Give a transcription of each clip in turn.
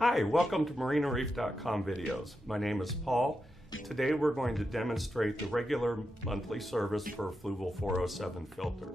Hi, welcome to MarineAndReef.com videos. My name is Paul. Today we're going to demonstrate the regular monthly service for a Fluval 407 filter.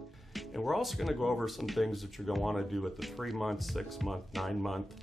And we're also going to go over some things that you're going to want to do at the 3 month, 6 month, 9 month,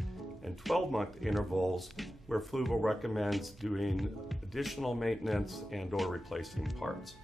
and 12 month intervals where Fluval recommends doing additional maintenance and or replacing parts.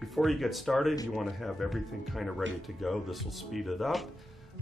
Before you get started, you want to have everything kind of ready to go. This will speed it up.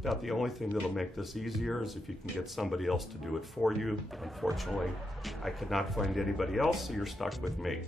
About the only thing that'll make this easier is if you can get somebody else to do it for you. Unfortunately, I could not find anybody else, so you're stuck with me.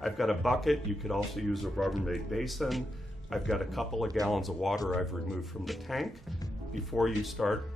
I've got a bucket. You could also use a Rubbermaid basin. I've got a couple of gallons of water I've removed from the tank. Before you start,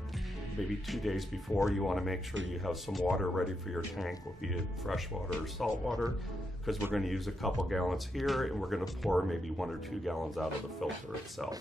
maybe two days before, you want to make sure you have some water ready for your tank, be it fresh water or salt water because we're going to use a couple gallons here and we're going to pour maybe one or two gallons out of the filter itself.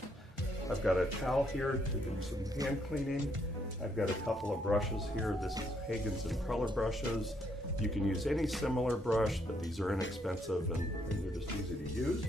I've got a towel here to do some hand cleaning. I've got a couple of brushes here. This is Hagen's Impeller brushes. You can use any similar brush, but these are inexpensive and, and they're just easy to use.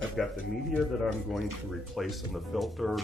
I've got the media that I'm going to replace in the filter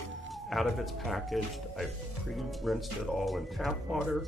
out of its packaged. I've pre-rinsed it all in tap water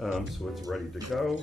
um, so it's ready to go.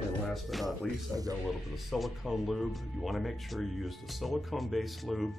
And last but not least, I've got a little bit of silicone lube. You want to make sure you use the silicone-based lube,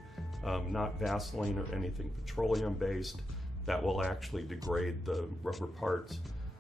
um, not Vaseline or anything petroleum-based. That will actually degrade the rubber parts.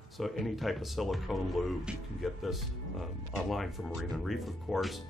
So any type of silicone lube, you can get this um, online from Marine and Reef, of course.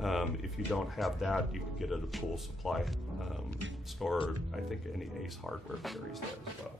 Um, if you don't have that, you can get it at a pool supply um, store. I think any Ace Hardware carries that as well.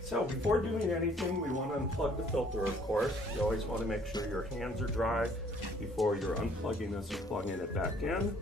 So before doing anything, we want to unplug the filter, of course. You always want to make sure your hands are dry before you're unplugging this or plugging it back in.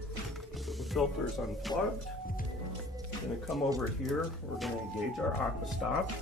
So the filter is unplugged. To come over here. We're going to engage our Aquastop.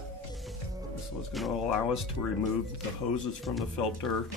This was going to allow us to remove the hoses from the filter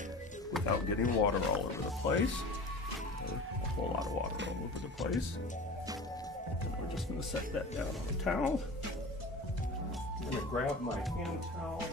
without getting water all over the place. A whole lot of water all over the place. And we're just going to set that down on a towel. I'm gonna grab my hand towel,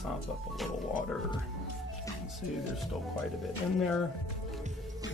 sop up a little water. See there's still quite a bit in there.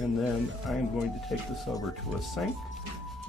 And then I'm going to take this over to a sink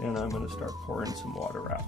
and I'm gonna start pouring some water out.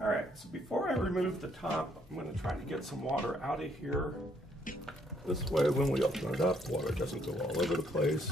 All right, so before I remove the top, I'm gonna try to get some water out of here. This way, when we open it up, water doesn't go all over the place.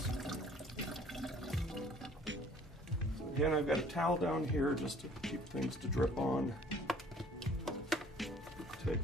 Again, I've got a towel down here just to keep things to drip on. Take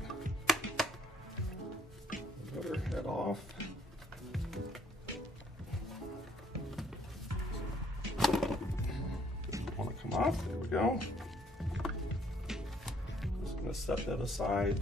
the head off. Want to come off? There we go. Just going to set that aside.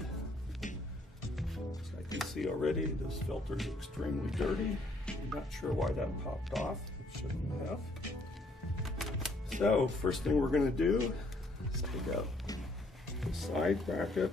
As I can see already, this filter is extremely dirty. I'm not sure why that popped off. It shouldn't have. So first thing we're going to do is take out the side bracket.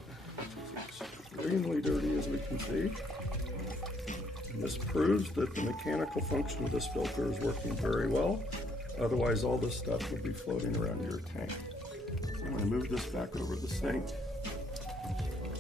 It's extremely dirty as we can see. This proves that the mechanical function of this filter is working very well. Otherwise all this stuff would be floating around your tank. I'm going to move this back over the sink.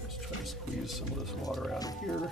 Just try to squeeze some of this water out of here.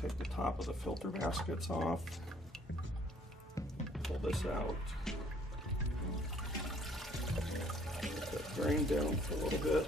Take the top of the filter baskets off. Pull this out. Let that drain down for a little bit.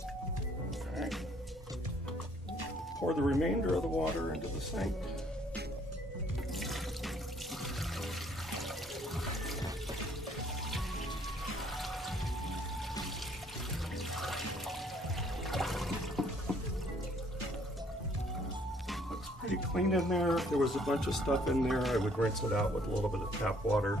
Looks pretty clean in there. If there was a bunch of stuff in there, I would rinse it out with a little bit of tap water.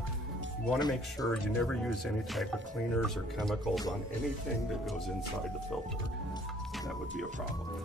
You want to make sure you never use any type of cleaners or chemicals on anything that goes inside the filter. That would be a problem.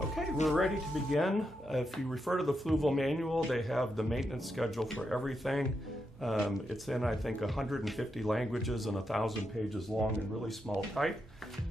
Okay, we're ready to begin. If you refer to the Fluval manual, they have the maintenance schedule for everything. Um, it's in, I think, 150 languages and 1,000 pages long in really small type.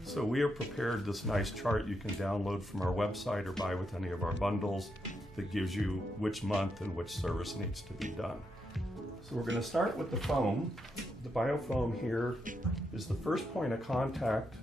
So we have prepared this nice chart you can download from our website or buy with any of our bundles that gives you which month and which service needs to be done. So we're going to start with the foam. The biofoam here is the first point of contact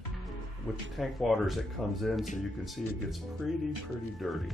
with tank water as it comes in so you can see it gets pretty, pretty dirty.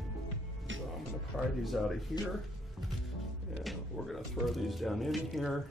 So I'm going to pry these out of here. And we're going to throw these down in here.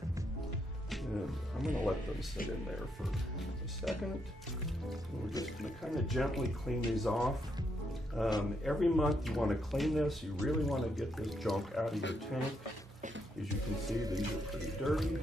And I'm going to let them sit in there for a second. And we're just going to kind of gently clean these off. Um, every month you want to clean this. You really want to get this junk out of your tank. As you can see, these are pretty dirty.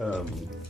Um,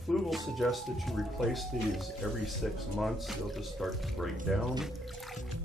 Fluval suggest that you replace these every six months. They'll just start to break down.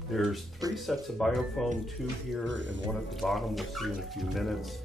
There's three sets of biofoam, two here and one at the bottom we'll see in a few minutes.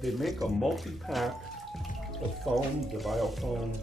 They make a multi-pack of foam, the biofoam.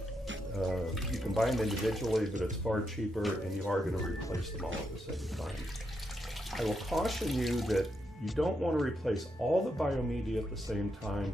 Uh, you can buy them individually, but it's far cheaper and you are going to replace them all at the same time. I will caution you that you don't want to replace all the biomedia at the same time.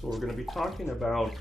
So we're going to be talking about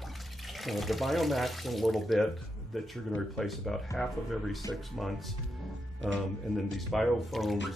uh, the Biomax in a little bit that you're going to replace about half of every six months. Um, and then these biofoams,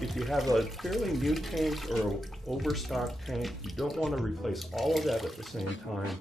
if you have a fairly new tank or an overstock tank, you don't want to replace all of that at the same time.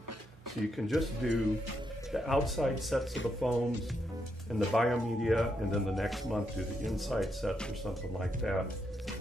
So you can just do the outside sets of the foams and the biomedia, and then the next month do the inside sets or something like that.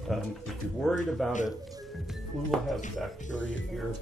Um, if you're worried about it, we will have bacteria here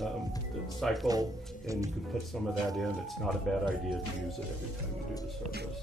um, that cycle, and you can put some of that in. It's not a bad idea to use it every time you do the service.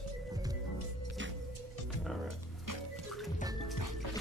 All right.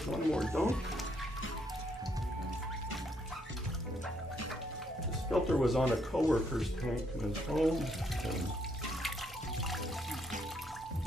One more dunk. This filter was on a coworker's tank in his home, and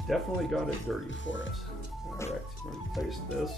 definitely got it dirty for us. All right, so we're gonna replace this.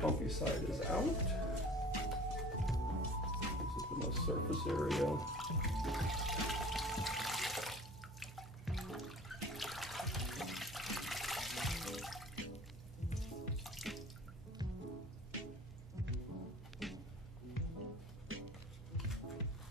Comfy side is out. The surface area. All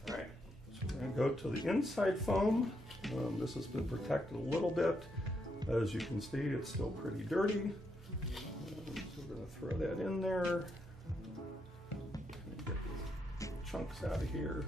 right, so we're gonna go to the inside foam. Um, this has been protected a little bit. As you can see, it's still pretty dirty. Um, so we're gonna throw that in there. Chunks out of here.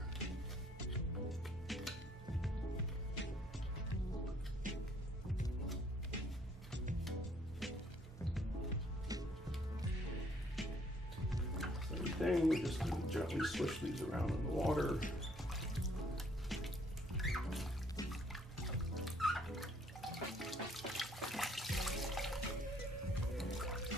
Same thing, we're just gently swish these around in the water.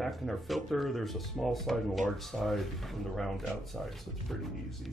Back in our filter. There's a small side and a large side and the round outside, so it's pretty easy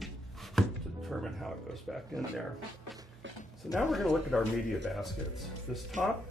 to determine how it goes back in there. So now we're gonna look at our media baskets. This top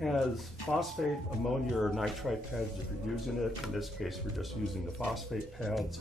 has phosphate, ammonia, or nitrite pads if you're using it. In this case, we're just using the phosphate pads.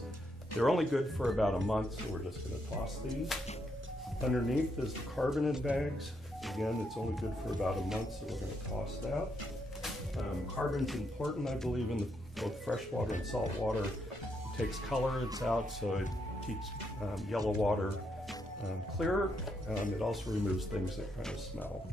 They're only good for about a month, so we're just gonna toss these. Underneath is the carbonate bags. Again, it's only good for about a month, so we're gonna toss that. Um, carbon's important, I believe, in the, both freshwater and salt water. It takes color, it's out, so it keeps um, yellow water um, clearer. Um, it also removes things that kind of smell.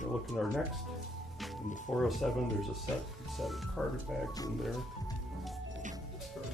We're looking at our next. In the 407, there's a set, set of carbon bags in there.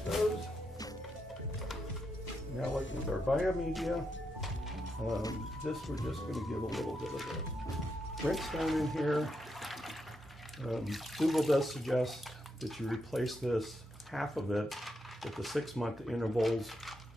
Those. Now looking at our biomedia. Um, this we're just going to give a little bit of a rinse down in here. Um, Google does suggest that you replace this, half of it, at the six month intervals.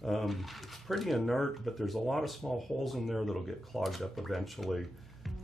Um, it's pretty inert, but there's a lot of small holes in there that'll get clogged up eventually.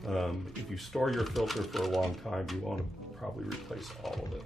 Um, if you store your filter for a long time, you want to probably replace all of it.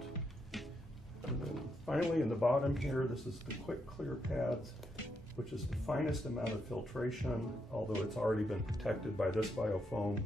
And then finally, in the bottom here, this is the quick clear pads, which is the finest amount of filtration, although it's already been protected by this biofoam.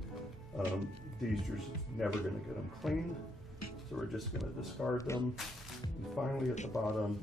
Um, these you're just never gonna get them clean, so we're just gonna discard them. And finally, at the bottom,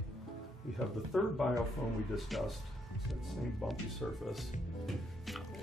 we have the third biofoam we discussed. It's that same bumpy surface.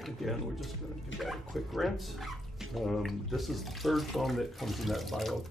Again, we're just gonna give that a quick rinse. Um, this is the third foam that comes in that bio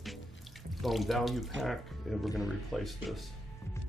foam value pack, and we're gonna replace this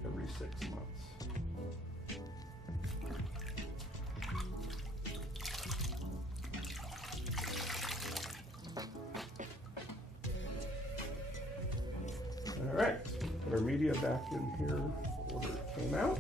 every six months. Media back in here it came out.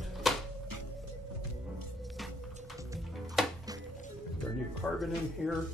Our new carbon in here.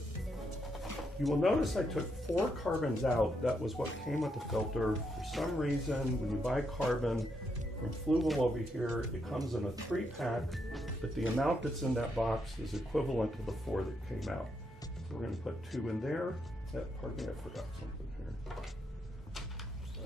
You will notice I took four carbons out. That was what came with the filter. For some reason, when you buy carbon from Fluval over here, it comes in a three pack, but the amount that's in that box is equivalent to the four that came out. So we're gonna put two in there. Yeah, pardon me, I forgot something here. So,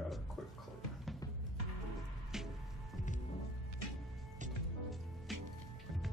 Got a quick.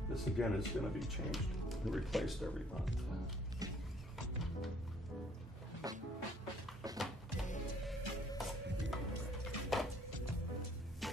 This again is gonna be changed and replaced every month.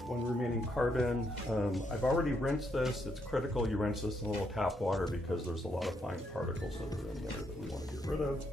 One remaining carbon. Um, I've already rinsed this. It's critical you rinse this in a little tap water because there's a lot of fine particles that are in there that we want to get rid of.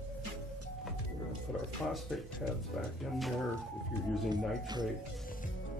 Going to put our phosphate pads back in there. If you're using nitrate,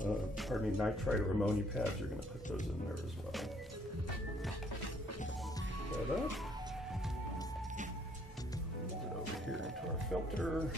uh, pardon me, nitrite or ammonia pads, you're going to put those in there as well Put that up. Move it over here into our filter.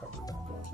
Cover back on.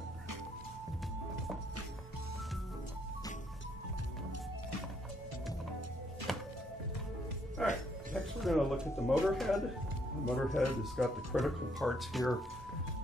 All right, next we're gonna look at the motor head. The motor head has got the critical parts here.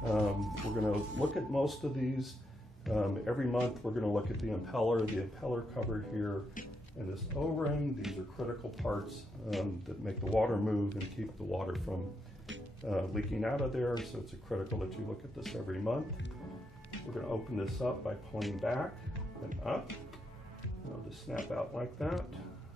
Um, we're gonna look at most of these. Um, every month, we're gonna look at the impeller, the impeller cover here, and this O-ring. These are critical parts um, that make the water move and keep the water from uh, leaking out of there. So it's a critical that you look at this every month. We're going to open this up by pulling back and up. And it'll just snap out like that.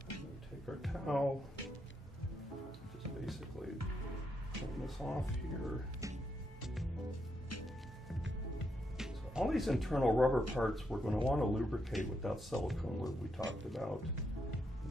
take our towel, this off here. all these internal rubber parts we're going to want to lubricate with that silicone lube we talked about.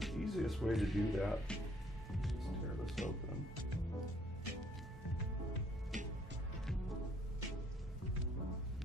The easiest way to do that is tear this open.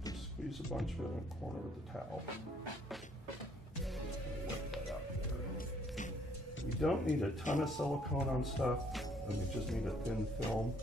Just squeeze a bunch of it in the corner with the towel. We don't need a ton of silicone on stuff, and we just need a thin film.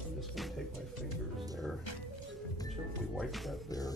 So I'm just going to take my fingers there gently wipe that there.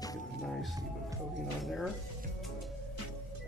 Get a nice even coating on there.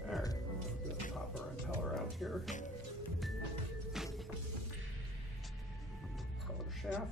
All right, I'm gonna pop our impeller out here. Color shaft.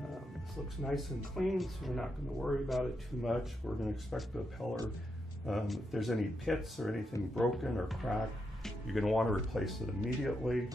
Um, this looks nice and clean, so we're not going to worry about it too much. We're going to expect the impeller, um, if there's any pits or anything broken or cracked, you're going to want to replace it immediately.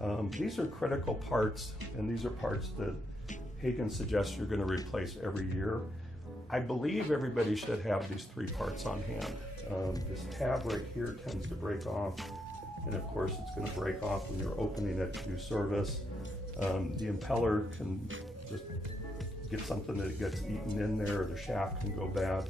Um, these are critical parts, and these are parts that Hagen suggests you're going to replace every year. I believe everybody should have these three parts on hand. Um, this tab right here tends to break off, and of course it's going to break off when you're opening it to do service. Um, the impeller can just get something that gets eaten in there, or the shaft can go bad.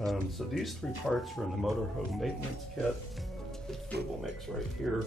Um, so these three parts are in the motor head maintenance kit Fluval makes right here.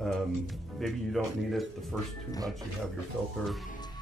Um, maybe you don't need it the first two months you have your filter,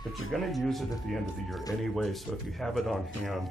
but you're going to use it at the end of the year anyway. So if you have it on hand,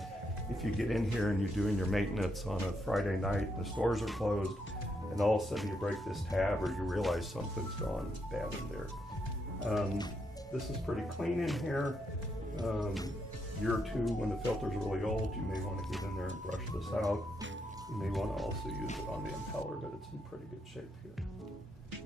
if you get in here and you're doing your maintenance on a Friday night, the stores are closed, and all of a sudden you break this tab or you realize something's gone bad in there. Um, this is pretty clean in here. Um, year or two when the filter's really old, you may want to get in there and brush this out. You may want to also use it on the impeller, but it's in pretty good shape here.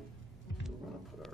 We're going to put our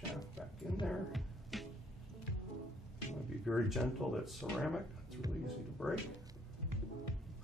shaft back in there. I'm going to be very gentle. That's ceramic. It's really easy to break.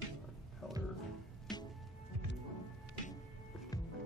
Impeller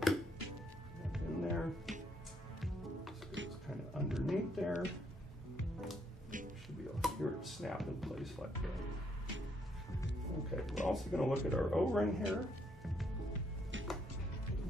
back in there. So it's kind of underneath there. Our impeller. that. Okay, we're also gonna look at our O-ring here.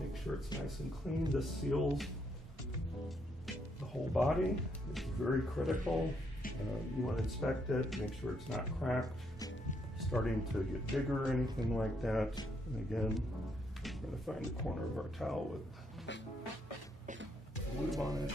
Make sure it's nice and clean. This seals the whole body. It's very critical. Uh, you want to inspect it, make sure it's not cracked, starting to get bigger or anything like that. And again, I'm going to find the corner of our towel with lube on it.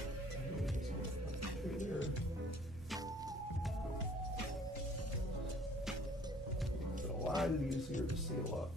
It easier to seal up,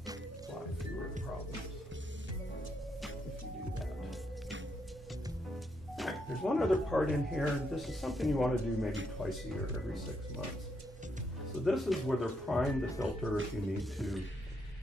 lot fewer problems if you do that. There's one other part in here. This is something you want to do maybe twice a year, every six months. So this is where they're prime the filter if you need to.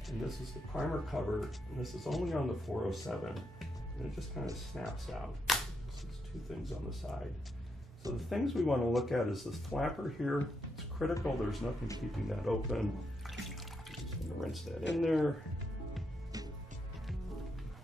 And this is the primer cover. And this is only on the 407. And it just kind of snaps out. This is two things on the side. So the things we want to look at is this flapper here. It's critical. There's nothing keeping that open. I'm just going to rinse that in there.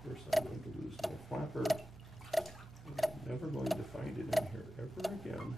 First, I'm going to lose my flapper. I'm never going to find it in here ever again.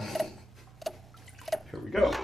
Here we go. So,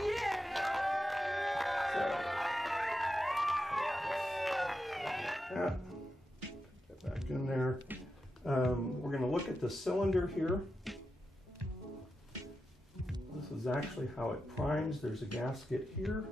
that, Get back in there. Um, we're going to look at the cylinder here. This is actually how it primes. There's a gasket here.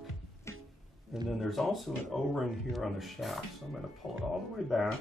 And then there's also an O-ring here on the shaft. So I'm going to pull it all the way back.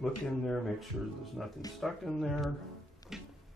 Look in there, make sure there's nothing stuck in there.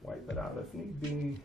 Wipe it out if need be.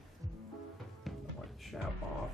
Wipe the shaft off.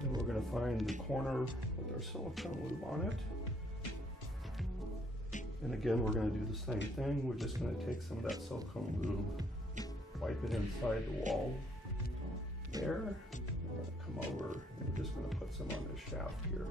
And we're going to find the corner with our silicone lube on it. And again, we're going to do the same thing. We're just going to take some of that silicone lube, wipe it inside the wall there. We're to come over and we're just going to put some on this shaft here.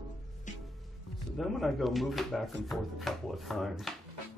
So then when I go move it back and forth a couple of times,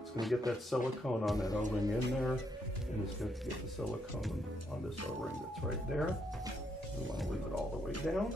it's going to get that silicone on that O-ring in there and it's going to get the silicone on this O-ring that's right there. We want to leave it all the way down.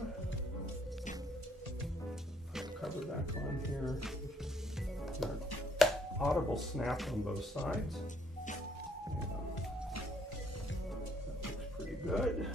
Put the cover back on here. Audible snap on both sides. That looks pretty good.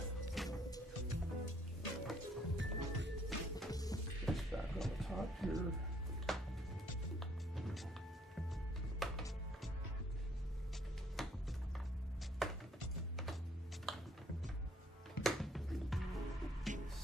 Back on the top here.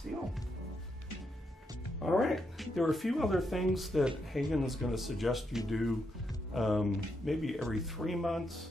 Seal. All right, there are a few other things that Hagen is going to suggest you do um, maybe every three months.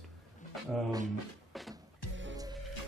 Um,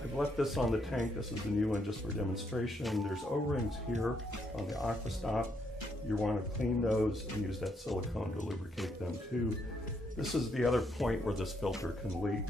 I've left this on the tank. This is the new one just for demonstration. There's O-rings here on the Aquastop. You want to clean those and use that silicone to lubricate them too. This is the other point where this filter can leak.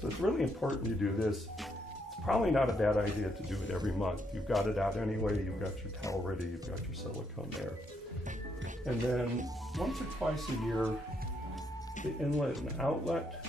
So it's really important you do this. It's probably not a bad idea to do it every month. You've got it out anyway, you've got your towel ready, you've got your silicone there. And then once or twice a year, the inlet and outlet,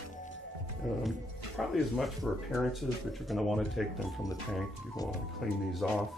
um, probably as much for appearances, but you're going to want to take them from the tank. You're going to want to clean these off.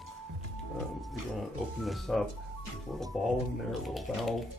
Um, you're going to open this up. There's a little ball in there, a little valve.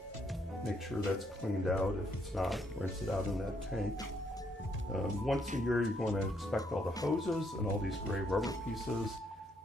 Make sure that's cleaned out. If it's not, rinse it out in that tank. Um, once a year, you're going to inspect all the hoses and all these gray rubber pieces.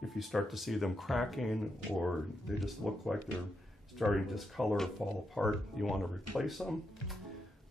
If you start to see them cracking or they just look like they're starting to discolor or fall apart, you want to replace them.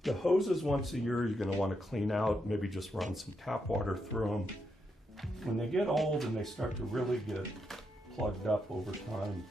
The hoses once a year you're going to want to clean out, maybe just run some tap water through them. When they get old and they start to really get plugged up over time,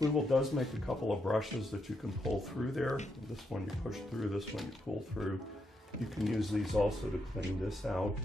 Fluval does make a couple of brushes that you can pull through there. This one you push through, this one you pull through. You can use these also to clean this out.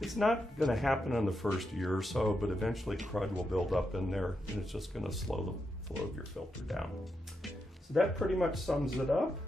It's not going to happen in the first year or so, but eventually crud will build up in there and it's just going to slow the flow of your filter down. So that pretty much sums it up.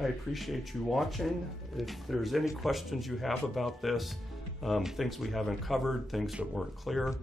I appreciate you watching. If there's any questions you have about this, um, things we haven't covered, things that weren't clear,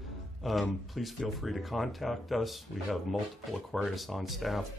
um, please feel free to contact us. We have multiple aquarists on staff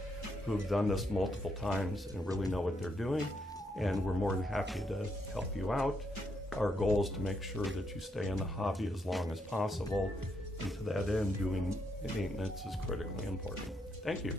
who have done this multiple times and really know what they're doing, and we're more than happy to help you out. Our goal is to make sure that you stay in the hobby as long as possible, and to that end, doing maintenance is critically important. Thank you.